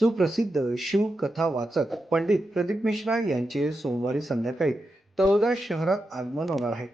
सुप्रसिद्ध शिवकथा वाचक पंडित प्रदीप मिश्रा यांचे सोमवारी संध्याकाळी तळोदा शहरात आगमन होणार आहे.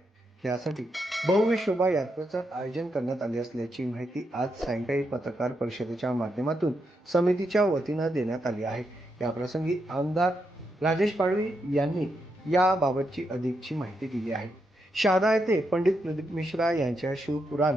त्यासाठी भव्य शोभा यात्रेचं आयोजन करण्यात आले असल्याची माहिती आज सायंकाळी पत्रकार परिषदेच्या माध्यमातून समितीच्या वतीनं देण्यात आली आहे. याप्रसंगी आमदार राजेश पाडवी यांनी याबाबतची अधिकची माहिती दिली आहे. शहादा येथे पंडित प्रदीप मिश्रा यांच्या शिवपुराण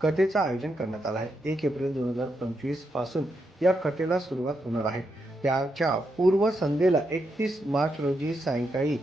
कथेचं आयोजन करण्यात आलं आहे. एक एप्रिल दोन हजार पंचवीसपासून या कथेला सुरुवात होणार आहे. त्याच्या पूर्वसंध्येला एकतीस मार्च रोजी सायंकाळी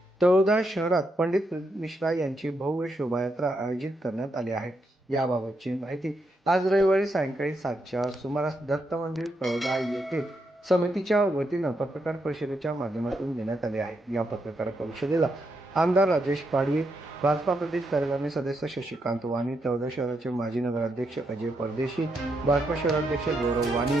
तळोदा शहरात पंडित मिश्रा यांची भव्य शोभायात्रा आयोजित करण्यात आली आहे. याबाबतची माहिती आज रविवारी सायंकाळी सातच्या सुमारास दत्त मंदिर तळोदा येथे समितीच्या वतीनं पत्रकार परिषदेच्या माध्यमातून देण्यात आले आहे. या पत्रकार परिषदेला आमदार राजेश पाडवी भाजपा प्रदेश कार्यकारिणी सदस्य शशिकांत वाणी तळोदा शहराचे माजी नगराध्यक्ष अजय परदेशी भाजपा शहराध्यक्ष गौरव वाणी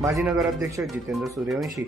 माजी नगराध्यक्ष जितेंद्र सूर्यवंशी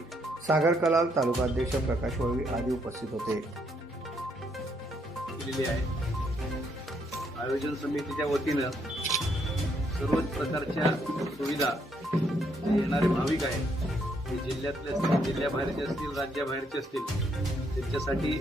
सागर कलाल तालुका अध्यक्ष प्रकाश वळवी आदी उपस्थित होते. आयोजन समितीच्या वतीनं सर्वच प्रकारच्या सुविधा येणारे भाविक आहेत हे जिल्ह्यातले असतील जिल्ह्याबाहेरचे असतील राज्याबाहेरचे असतील त्यांच्यासाठी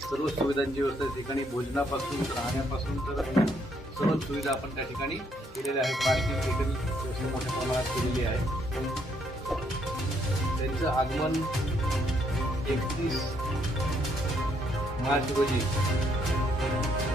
सर्व सुविधांची व्यवस्था त्या ठिकाणी भोजनापासून राहण्यापासून तर सर्व सुविधा आपण त्या ठिकाणी केलेल्या आहेत. पार्किंग देखील व्यवस्था मोठ्या प्रमाणात केलेली आहे. त्यांचं आगमन एकतीस मार्च रोजी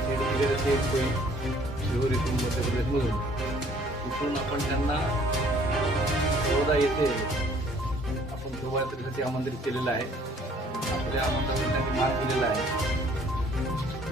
खेडकिल्ल्याचे एक होईल शिहोर इथून मध्य प्रदेशमधून तिथून आपण त्यांना चौदा येथे शोभायात्रेसाठी आमंत्रित केलेलं आहे. आपल्या आमंत्रणाला त्यांनी मान दिलेला आहे.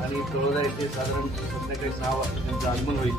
आणि तळोदा येथे साधारण संध्याकाळी सहा वाजता त्यांचं आगमन होईल.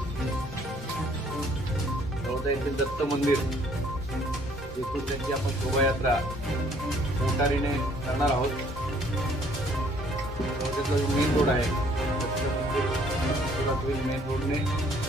तळोदा येथील दत्त मंदिर येथून त्यांची आपण शोभायात्रा मोटारीने करणार आहोत. तळोद्याचा जो मेन रोड आहे होईल मेन रोडने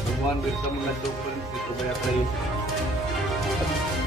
भगवान बिरसा मुंडा चौकपर्यंत ती शोभायात्रा येईल.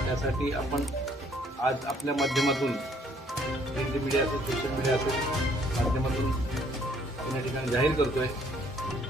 त्यासाठी आपण आज आपल्या माध्यमातून प्रिंट मीडिया असेल सोशल मीडिया असेल माध्यमातून या ठिकाणी जाहीर करतोय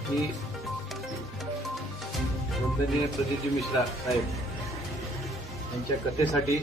की वंदनीय प्रदीपजी मिश्रा साहेब यांच्या कथेसाठी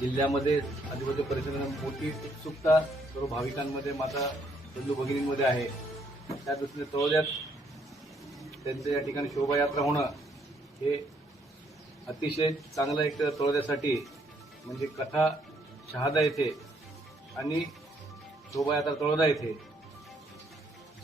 जिल्ह्यामध्ये आदिवासी परिषदेनं मोठी उत्सुकता सर्व भाविकांमध्ये माता बंधू भगिनींमध्ये आहे. त्या दृष्टीने तळोद्यात त्यांचं या ठिकाणी शोभायात्रा होणं हे अतिशय चांगलं एक तळोद्यासाठी म्हणजे कथा शहादा येथे आणि शोभायात्रा तळोदा येथे.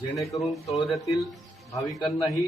जेणेकरून तळोद्यातील भाविकांनाही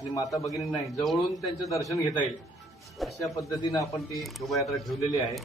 आणि माता भगिनींनाही जवळून त्यांचं दर्शन घेता येईल. अशा पद्धतीनं आपण ती शोभायात्रा ठेवलेली आहे.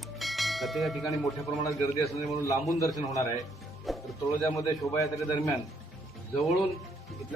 कथे या ठिकाणी मोठ्या प्रमाणात गर्दी असल्याने म्हणून लांबून दर्शन होणार आहे. तर तळोद्यामध्ये शोभायात्रेदरम्यान जवळून